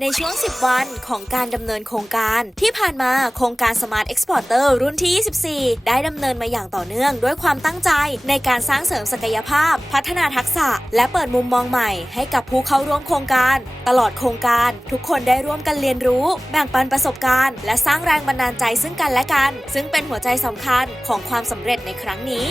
ในช่วง 10 วันของการดำเนินโครงการ ที่ผ่านมาโครงการ Smart Exporter รุ่นที่ 24 ได้ดำเนินมาอย่างต่อเนื่อง ด้วยความตั้งใจในการสร้างเสริมศักยภาพ พัฒนาทักษะ และเปิดมุมมองใหม่ ให้กับผู้เข้าร่วมโครงการ ตลอดโครงการ ทุกคนได้ร่วมกันเรียนรู้ แบ่งปันประสบการณ์ และสร้างแรงบันดาลใจซึ่งกันและกัน ซึ่งเป็นหัวใจสำคัญของความสำเร็จในครั้งนี้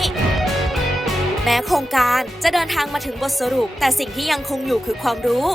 แม้โครงการจะเดินทางมาถึงบทสรุป แต่สิ่งที่ยังคงอยู่คือความรู้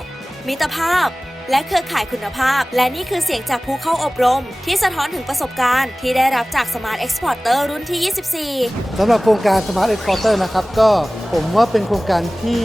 มิตรภาพ และเครือข่ายคุณภาพ และนี่คือเสียงจากผู้เข้าอบรม ที่สะท้อนถึงประสบการณ์ที่ได้รับจาก Smart Exporter รุ่นที่ 24 สำหรับโครงการ Smart Exporter นะครับก็ ผมว่าเป็นโครงการที่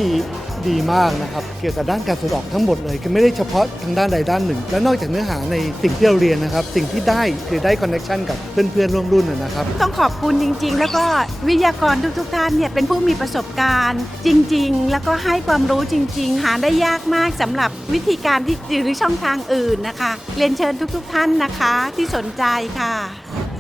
ดีมากนะครับ เกี่ยวกับด้านการส่งออกทั้งหมดเลย คือไม่ได้เฉพาะทางด้านใดด้านหนึ่ง และนอกจากเนื้อหาในสิ่งที่เราเรียนนะครับ สิ่งที่ได้คือได้คอนเน t ชันกับเพื่อนๆร่วมรุ่นนะครับ ต้องขอบคุณจริง ๆ แล้วก็วิทยากรทุกๆท่านเนี่ยเป็นผู้มีประสบการณ์ จริง ๆ แล้วก็ให้ความรู้จริง ๆ หาได้ยากมากสำหรับวิธีการที่หรือช่องทางอื่นนะคะเรียนเชิญทุก ๆ ท่านนะคะที่สนใจค่ะ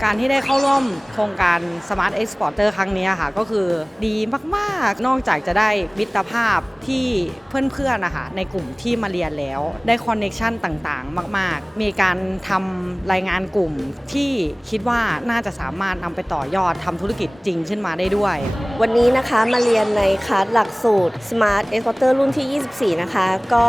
การที่ได้เข้าร่วมโครงการ Smart Exporter ครั้งนี้ค่ะ ก็คือดีมากๆ นอกจากจะได้มิตรภาพที่เพื่อนๆนะคะในกลุ่มที่มาเรียนแล้ว ได้คอนเน็ชันต่างๆ มาก ๆ มีการทำรายงานกลุ่มที่คิดว่าน่าจะสามารถนำไปต่อยอดทำธุรกิจจริงขึ้นมาได้ด้วย วันนี้นะคะมาเรียนในคลาสหลักสูตร Smart Exporter รุ่นที่ 24 นะคะ ก็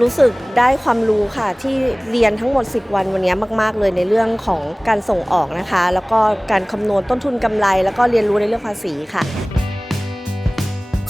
รู้สึกได้ความรู้ค่ะที่เรียนทั้งหมด 10 วันวันนี้มาก ๆ เลยในเรื่องของการส่งออกนะคะแล้วก็การคำนวณต้นทุนกำไร แล้วก็เรียนรู้ในเรื่องภาษีค่ะ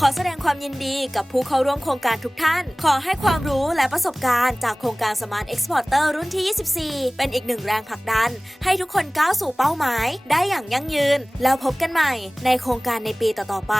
ขอแสดงความยินดีกับผู้เข้าร่วมโครงการทุกท่าน ขอให้ความรู้และประสบการณ์จากโครงการ Smart Exporter รุ่นที่ 24 เป็นอีกหนึ่งแรงผลักดัน ให้ทุกคนก้าวสู่เป้าหมาย ได้อย่างยั่งยืน แล้วพบกันใหม่ในโครงการในปีต่อๆไป